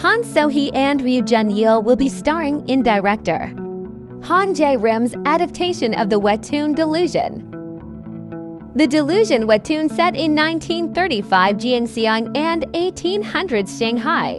Han So-hee and Ryu Jun-yeol will be starring in director Han Jae-rim's adaptation of the webtoon Delusion. The Delusion webtoon set in 1935 Jiangxiang and 1800s Shanghai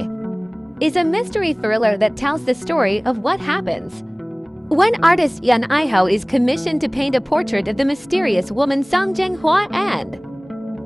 is a mystery thriller that tells the story of what happens when artist Yan Aiho is commissioned to paint a portrait of the mysterious woman Song Jinghua and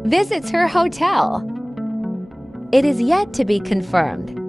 visits her hotel. It is yet to be confirmed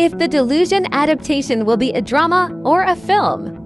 if the Delusion adaptation will be a drama or a film.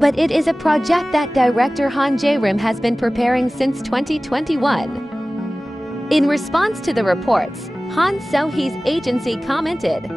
But it is a project that director Han Jae-rim has been preparing since 2021. In response to the reports, Han So-hee's agency commented,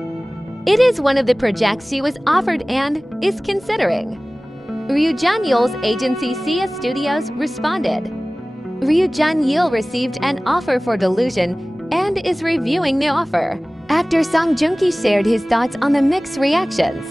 It is one of the projects she was offered and is considering. Ryu Jun-yeol's agency C-JeS Studios responded. Ryu Jun-yeol received an offer for Delusion and is reviewing the offer after Song Joong-ki shared his thoughts on the mixed reactions.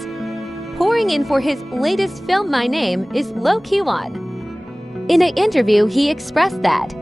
Pouring in for his latest film My Name is Ro Ki-won. In an interview, he expressed that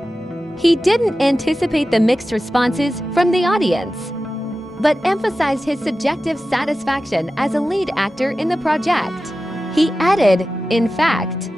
he didn't anticipate the mixed responses from the audience, but emphasized his subjective satisfaction as a lead actor in the project. He added, in fact,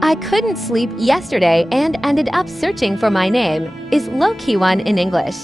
I couldn't sleep yesterday and ended up searching for my name, is Ro Ki-won in English.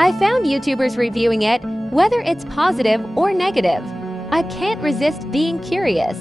I found YouTubers reviewing it, whether it's positive or negative. I can't resist being curious.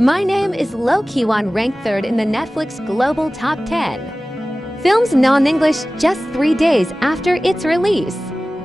My Name is Ro Ki-won ranked third in the Netflix Global Top 10. Film's non-English just three days after its release,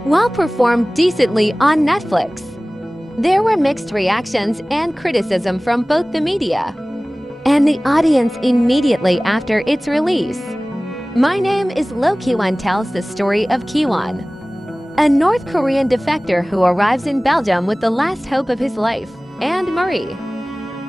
while performed decently on Netflix. There were mixed reactions and criticism from both the media and the audience immediately after its release. My Name is Ro Ki-won tells the story of Ki-won, a North Korean defector who arrives in Belgium with the last hope of his life, and Marie,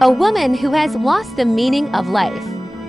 a woman who has lost the meaning of life.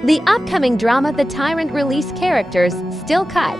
The upcoming drama The Tyrant release characters still cut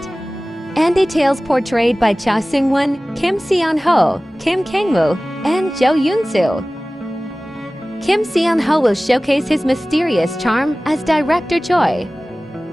and details portrayed by Cha Seung-won, Kim Seon-ho, Kim Kang-woo, and Jo Yoon-soo. Kim Seon-ho will showcase his mysterious charm as Director Choi,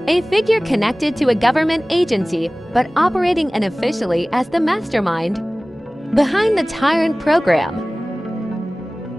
a figure connected to a government agency but operating unofficially as the mastermind behind the Tyrant program.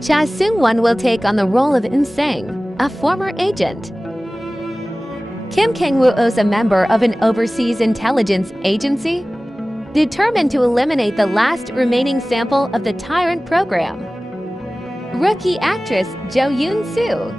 Cha Seung-won will take on the role of In-sang, a former agent. Kim Kang-woo is a member of an overseas intelligence agency determined to eliminate the last remaining sample of the Tyrant program. Rookie actress Jo Yoon-soo,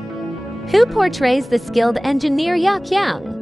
who portrays the skilled engineer Ya Kyung,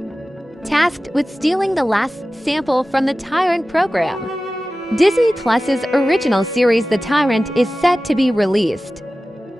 tasked with stealing the last sample from the Tyrant program. Disney Plus's original series The Tyrant is set to be released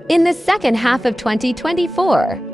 in the second half of 2024.